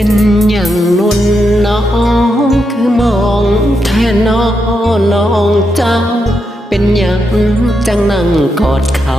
เป็นอย่างนุ่นน้องคือมองแท่น้อน้องเจ้า เป็นอย่างจังนั่งกอดเขา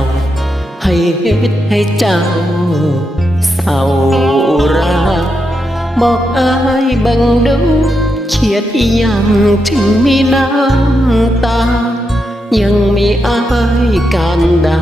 ให้เฮ็ดให้เจ้าเศร้าราบอกอายบังดูเขียดอีหยังถึงมีน้ำตา ยังมีอายการด่า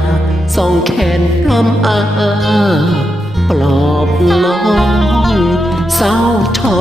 ส่องแขนพร้อมอาปลอบ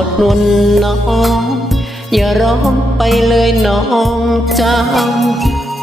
ดนวลน้อง อย่าร้องไปเลยน้องจ้า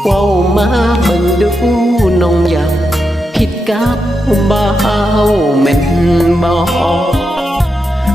เว้ามาเบิ่งดูน้องอยากผิดกับบ่าวแม่นบ่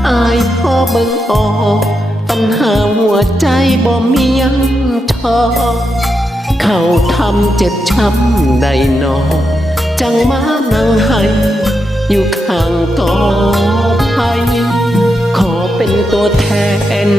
อายพ่อเบิ่งออกปัญหาหัวใจบ่มียังทอเขาทำเจ็บช้ำใดหนอจังมานั่งให้อยู่ข้างกอไผ่ขอเป็น ตัวแทน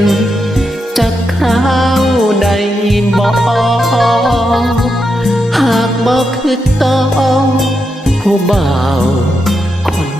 จากคราวใดบอกหากบอกคือต่อผู้บ่าวคน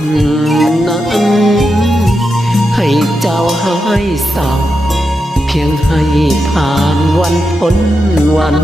นั้น ให้เจ้าให้เศร้าเพียงให้ผ่านวันพ้นวัน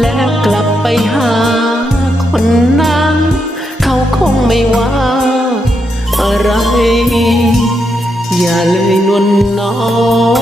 แล้วกลับไปหาคนนั้น เขาคงไม่ว่าอะไร อย่าเลยนวลน้อง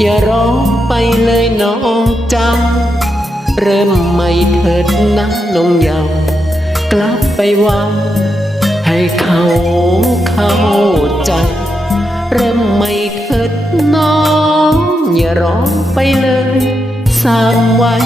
อย่าร้องไปเลยน้องจ้าเริ่มใหม่เถิดนะน้องยาวกลับไปว่าให้เขาเข้าใจ เริ่มใหม่เถิดน้อง อย่าร้องไปเลยสามวัน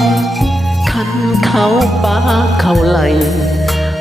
คันเขาป้าเขาไหล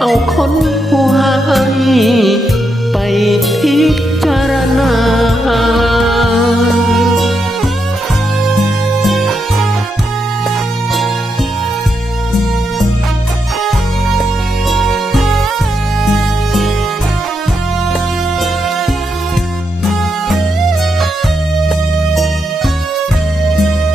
เอาคนผู้ห้ไ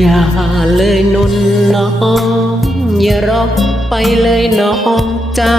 อย่าเลยนุ่นน้องอย่าร้องไปเลยน้องเจ้า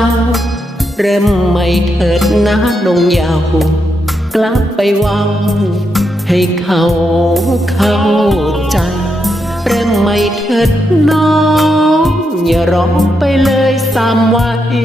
เริ่มใหม่เถิดนะดงยาวกลับไปว่าให้เขาเข้าใจ เริ่มใหม่เถิดน้อง อย่าร้องไปเลยสามวัย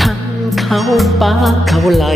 ขันเขาป้าเขาไหล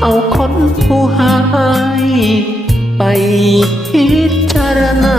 เอาคนผู้หาย ไปพิจารณา